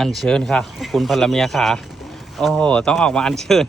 อัญเชิญค่ะ คุณพลเมียค่ะ โอ้โห ต้องออกมาอัญเชิญ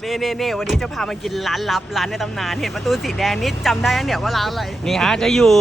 เน่เน่เน่วันนี้จะพามากินร้านลับร้านในตำนาน เห็นประตูสีแดงนี่จำได้ยังเนี่ยว่าร้านอะไร นี่ฮะ จะอยู่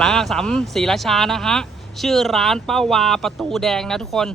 ร้านอักษรศรีราชานะฮะ ชื่อร้านป้าวาประตูแดงนะทุกคน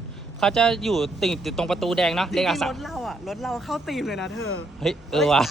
เขาจะอยู่ติดติดตรงประตูแดงเนาะจเด็กริอังกๆษรรถเราอะรถเราเข้าตีมเลยนะเธอ เฮ้ยเออว่ะ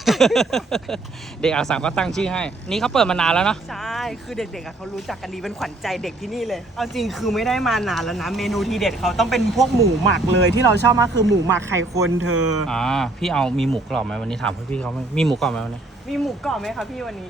เด็กอักษรก็ตั้งชื่อให้ นี่เขาเปิดมานานแล้วเนาะใช่ คือเด็กๆอะเขารู้จักกันดีเป็นขวัญใจเด็กที่นี่เลย เอาจริงคือไม่ได้มานานแล้วนะ เมนูทีเด็ดเขาต้องเป็นพวกหมูหมักเลย ที่เราชอบมากคือหมูหมักไข่คนเธอ อ่าพี่เอามีหมูกรอบไหมวันนี้ถามพี่เขาไหมมีหมูกรอบไหมวันนี้ มีหมูกรอบไหมคะพี่วันนี้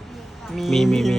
มีมีมี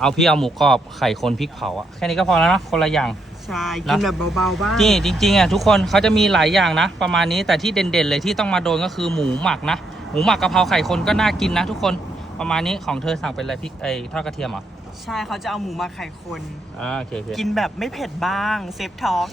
เอาพี่เอาหมูกรอบไข่คนพริกเผาอะแค่นี้ก็พอแล้วนะคนละอย่าง ใช่กินแบบเบาๆบ้างนี่จริงๆอะทุกคนเขาจะมีหลายอย่างนะ ประมาณนี้แต่ที่เด่นๆเลยที่ต้องมาโดนก็คือหมูหมักนะ หมูหมักกะเพราไข่คนก็น่ากินนะ ทุกคนประมาณนี้ของเธอสั่งเป็นอะไรพริกไอ้ทอดกระเทียมเหรอใช่เขาจะเอาหมูหมักไข่คน อ่าโอเคโอเคกินแบบไม่เผ็ดบ้างเซฟท้อง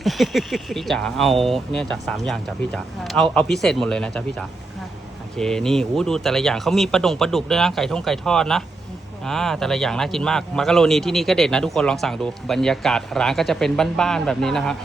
พี่จ๋าเอาเนี่ยจากสามอย่างจ้ะพี่จ๋าค่ะเอาเอาพิเศษหมดเลยนะจ๊ะพี่จ๋าโอเคนี่อู้ดูแต่ละอย่างเขามีปลาดงปลาดุกด้วยนะไก่ทงไก่ทอดนะ อ่าแต่ละอย่างน่ากินมากมาการโรนีที่นี่ก็เด็ดนะทุกคนลองสั่งดูบรรยากาศร้านก็จะเป็นบ้านๆแบบนี้นะฮะ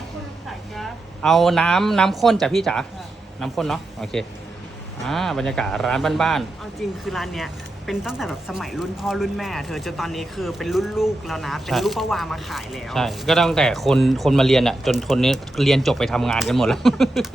เอาน้ำน้ำข้นจ้ะพี่จ๋าน้ำข้นเนาะโอเคอ่าบรรยากาศร้านบ้านเอาจริงคือร้านเนี้ยเป็นตั้งแต่แบบสมัยรุ่นพ่อรุ่นแม่ เธอจนตอนนี้คือเป็นรุ่นลูกแล้วนะ เป็นลูกประวามาขายแล้ว ๆใช่ก็ตั้งแต่คนคนมาเรียนอะ่ะจนคนนี้เรียนจบไปทำงานกันหมดแล้ว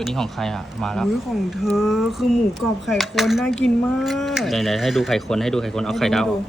นี่ของใครอะ่ะมาแล้วอุ้ยของเธอคือหมูกรอบไข่คนน่ากินมากไหนๆให้ดูไข่คนให้ดูไข่คนเอาไข่ดาวออก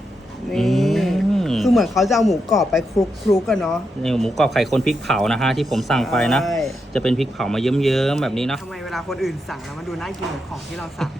นี่ อืมคือเหมือนเขาจะเอาหมูกรอบไปคลุกคลุกกันเนาะนี่หมูกรอบไข่คนพริกเผานะฮะที่ผมสั่งไปนะ ใช่จะเป็นพริกเผามาเยิ้มๆแบบนี้เนาะทำไมเวลาคนอื่นสั่งแล้วมันดูน่ากินเหมือนของที่เราสั่ง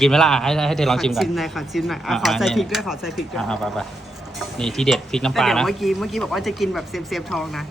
กินไหมล่ะให้ให้เธอลองชิมก่อน ชิมหน่อยขอชิมหน่อยอะอะขอใส่อะพริกด้วยขอใส่พริกด้วยอ่าไปไปนี่ที่เด็ดพริกน้ำปแต่ลาเดี๋ยวนะเมื่อกี้เมื่อกี้บอกว่าจะกินแบบเซฟเซฟทองนะ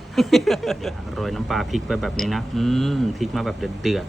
โรยน้ำปลาพริกไปแบบนี้นะอืมพริกมาแบบเดือด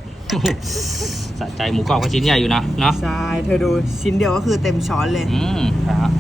ๆ สะใจหมูกรอบก็ชิ้นใหญ่อยู่นะเนาะใช่เธอดูชิ้นเดียวก็คือเต็มช้อนเลย อืมครับ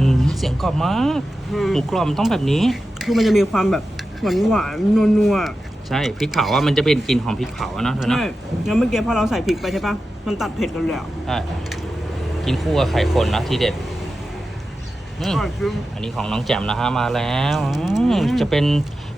อืมเสียงกรอบมากหมูกรอบมันต้องแบบนี้ คือมันจะมีความแบบหวานหวานนัวนัวใช่พริกเผาว่ามันจะเป็นกลิ่นหอมพริกเผาอะเนาะเธอเนาะใช่แล้วเมื่อกี้พอเราใส่พริกไปใช่ปะมันตัดเผ็ดกันเลยอะใช่กินคู่กับไข่คนนะทีเด็ดอืมอร่อยจริงอันนี้ของน้องแจ่มนะฮะมาแล้วอืมจะเป็น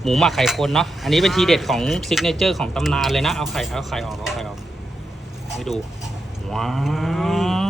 หมูหมักไข่คนเนาะอันนี้เป็นทีเด็ดของซิกเนเจอร์ของตำนานเลยนะเอาไข่เอาไข่ออกเอาไข่ออกให้ดูว้า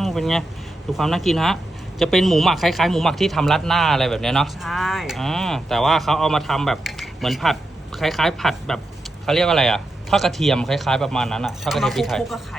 วเป็นไงดูความน่ากินฮะ จะเป็นหมูหมักคล้ายๆหมูหมักที่ทำรัดหน้าอะไรแบบเนี้ยเนาะใช่ อ่าแต่ว่าเขาเอามาทำแบบเหมือนผัดคล้ายๆ ผัดแบบเขาเรียกว่าอะไรอะทอดกระเทียมคล้ายๆประมาณนั้นอะทอดกระมาเทียมพริกไทยคลุกๆกับไข่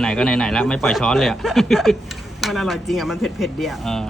ไหนๆก็ไหนๆแล้วไม่ปล่อยช้อนเลยอะมันอร่อยจริงอะ มันเผ็ดเผ็ดๆดีอะอ่า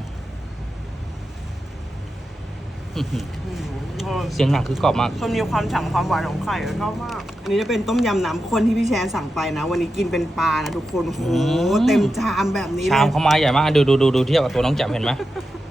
เสียงหนังคือกรอบมาก มันมีความฉ่ำความหวานของไข่ชอบมาก อันนี้จะเป็นต้มยำน้ำข้นที่พี่แชร์สั่งไปนะ วันนี้กินเป็นปลานะทุกคนโอ้โหอืมเต็มชามแบบนี้เลชามยเขามาใหญ่มากดูดูดูดูเทียบกับตัวน้องแจ่มเห็นไหม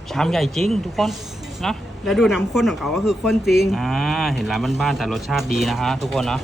ชามใหญ่จริงทุกคนนะแล้วดูน้ำข้นของเขาก็คือข้นจริง อ่าเห็นร้านบ้านๆแต่รสชาติดีนะฮะทุกคนนะ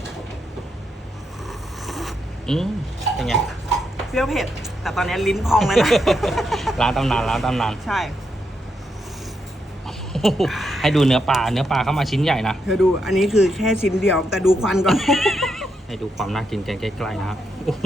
อืมเป็นไง เปรี้ยวเผ็ด แต่ตอนนี้ลิ้นพองแล้วนะ ร้านตำนานร้านตำนาน ใช่ ให้ดูเนื้อปลา เนื้อปลาเข้ามาชิ้นใหญ่นะ เธอดูอันนี้คือแค่ชิ้นเดียวแต่ดูควันก่อน ให้ดูความน่ากินกันใกล้ๆนะฮะโอ้โห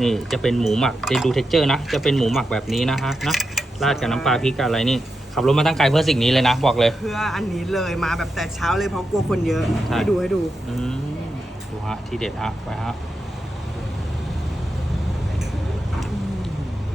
นี่จะเป็นหมูหมักจะดูเท็กเจอร์นะ จะเป็นหมูหมักแบบนี้นะฮะนะ ราดกับน้ำปลาพริกกับอะไรนี่ ขับรถมาตั้งไกลเพื่อสิ่งนี้เลยนะ บอกเลย เพื่ออันนี้เลยมาแบบแต่เช้าเลยเพราะกลัวคนเยอะ ใช่ ให้ดูให้ดู อืมดูฮะ ทีเด็ดฮะ ไปฮะ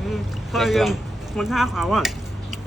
อืมเคยยังรสชาติเขาอะ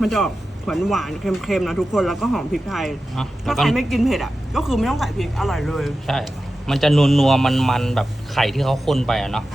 มันจะออก หวานหวานๆเค็มๆนะทุกคนแล้วก็หอมพริกไทยฮะแล้ถ้าวใคก็รไม่กินเผ็ดอะ ก็คือไม่ต้องใส่พริกอร่อยเลย ใช่ มันจะนัวนัวๆมันๆแบบไข่ที่เขาคนไปอะเนาะ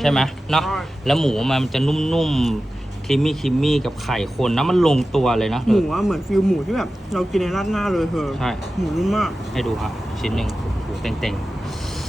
ใช่ไหมเนาะใช่ แล้วหมูมันจะนุ่มๆครีมมี่ครีมมี่กับไข่คนนะมันลงตัวเลยนะหมูอะเหมือนฟิลหมูที่แบบ เรากินในราดหน้าเลยเธอใช่ หมูนุ่มมาก ให้ดูฮะชิ้นหนึ่งโอ้โหเต็ง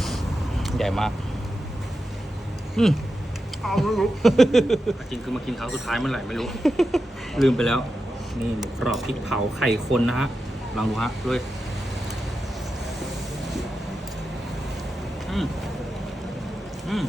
ๆ ใหญ่มาก อืม เอาไม่รู้ จริงคือมากินครั้งสุดท้ายเมื่อไหร่ไม่รู้ ลืมไปแล้ว นี่หมูกรอบพริกเผาไข่คนนะฮะลองดูฮะด้วยอืมอืม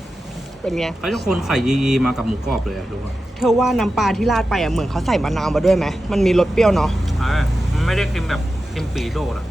เป็นไง เขาจะคนไข่ยีๆมากับหมูกรอบเลยอะดูฮะเธอว่าน้ำปลาที่ราดไปอะเหมือนเขาใส่มะนาวมาด้วยไหมมันมีรสเปรี้ยวเนาะอ่ามันไม่ได้เค็มแบบเค็มปีโดดอะ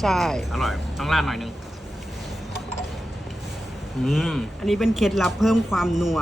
ใช่ อร่อย ต้องราดหน่อยนึง อืม อันนี้เป็นเคล็ดลับเพิ่มความนัว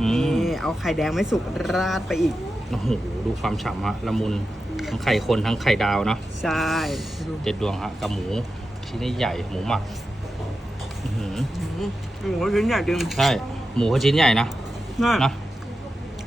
อืม นี่เอาไข่แดงไม่สุกราดไปอีก โอ้โหดูความฉ่ำฮะละมุนทั้งไข่คนทั้งไข่ดาวเนาะใช่ดูเจ็ดดวงฮะกับหมูชิ้นใหญ่หมูหมักอื้อหือหมูชิ้นใหญ่จริงใช่หมูเขาชิ้นใหญ่นะน่านะ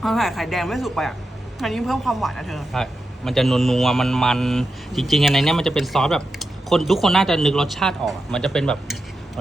เอาไข่ไข่แดงไม่สุกไปอะอันนี้เพิ่มความหวานนะเธอใช่มันจะนัวๆมันมันๆจริงๆอันในเนี้ยมันจะเป็นซอสแบบ คนทุกคนน่าจะนึกรสชาติออกอะมันจะเป็นแบบ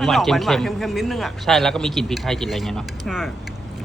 หวานๆหวานเค็มๆเค็มๆนิดนึงอะๆใช่แล้วก็มีกลิ่นพริกไทยกลิ่นอะไรเงี้ยเนาะใช่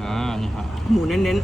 อ่านี่ฮะหมูเน้น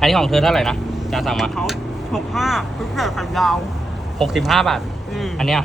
อันนี้ของเธอเท่าไหร่นะจานสั่งมาๆเขาหกห้าพิเศษไข่ดาวหกสิบห้าบาท อืมอันเนี้ย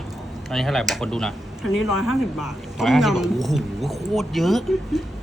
อันนี้เท่าไหร่บอกคนดูหนะอันนี้ร้อยห้าสิบบาทร้อยห้าสิบโอ้โหโคตรเยอะ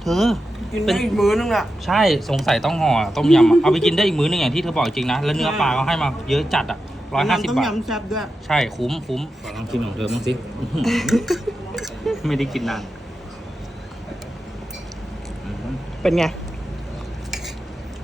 เธอ กินได้อีกมื้อนึงอะใช่สงสัยต้องห่อต้มยำอะเอาไปกินได้อีกมื้อนึงอย่างที่เธอบอกจริงนะ แล้วเนื้อปลาเขาให้มาเยอะจัดอะร้อยห้าสิบน้ำต้มบาท ยำแซ่บด้วยใช่คุ้มคุ้มขอลองกินของเธอบ้างสิ ไม่ได้กินนานอืมเป็นไง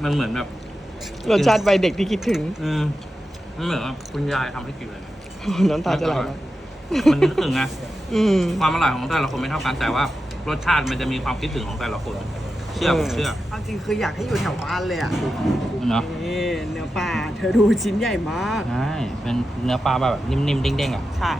มันเหมือนแบบรสชาติใบเด็กที่คิดถึง อืมมันเหมือนว่าคุณยายทำให้กินเลยน้ำตาจะไหลแล้วมันนึกถึงไงอืมความอร่อยของแต่ละคนไม่เท่ากันแต่ว่ารสชาติมันจะมีความคิดถึงของแต่ละคน เชื่อผมเชื่อเอาจริงคืออยากให้อยู่แถวบ้านเลยอะเนาะนี่เนื้อปลาเธอดูชิ้นใหญ่มากใช่เป็นเนื้อปลาแบบนิ่มๆเด้งๆอะใช่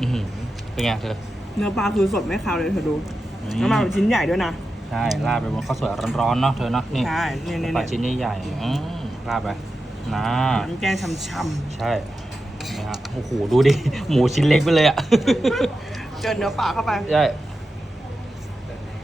อื้อหือเป็นไงเธอเนื้อปลาคือสดไม่คาวเลยเธอดูนี่เนื้อปลาแบบชิ้นใหญ่ด้วยนะ ใช่ราดไปบนข้าวสวยร้อนๆเนาะเธอเนาะนี่ใช่นี่นี่ปลาชิ้นใหญ่ๆอืมราดไปนะน้ำแกงช่ำใช่นี่ฮะโอ้โหดูดิ หมูชิ้นเล็กไปเลยอะๆเจอเนื้อปลาเข้าไปใช่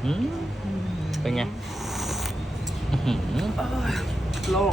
อืมเป็นไงอื้อหือโล่ง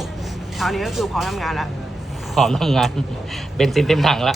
เช้านี้ก็คือพร้อมทำงานแล้วพร้อมทำงาน เป็นซินเต็มถังละ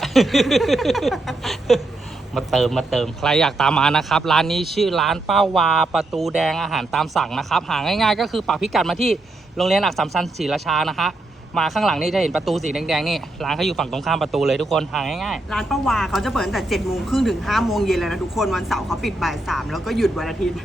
มาเติมมาเติมใครอยากตามมานะครับ ร้านนี้ชื่อร้านป้าวาประตูแดงอาหารตามสั่งนะครับ หาง่ายๆ ก็คือปักพิกัดมาที่โรงเรียนอักษรสันศรีราชานะฮะมาข้างหลังนี่จะเห็นประตูสีแดงๆนี่ร้านเขาอยู่ฝั่งตรงข้ามประตูเลยทุกคนหาง่ายร้านป้าวาเขาจะเปิดตั้งแต่7จ็ดโมงครึ่งถึง5้าโมงเย็นเลยนะทุกคนวันเสาร์เขาปิดบ่ายสามแล้วก็หยุดวันอาทิตย์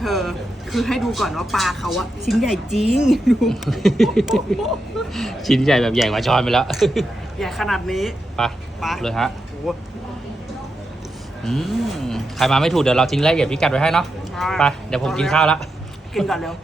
เธอคือให้ดูก่อนว่าปลาเขาอะชิ้นใหญ่จริงดูๆ ชิ้นใหญ่แบบใหญ่กว่าช้อนไปแล้ว ใหญ่ขนาดนี้ไปไป เลยฮะ โอ้โห อืมใครมาไม่ถูกเดี๋ยวเราทิ้งรายละเอียดพิกัดไว้ให้เนาะไปเดี๋ยวผมกินข้าวละกินก่อนเร็ว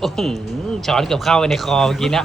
โอ้โหช้อนเกือบเข้าไปในคอเมื่อกี้เนี่ย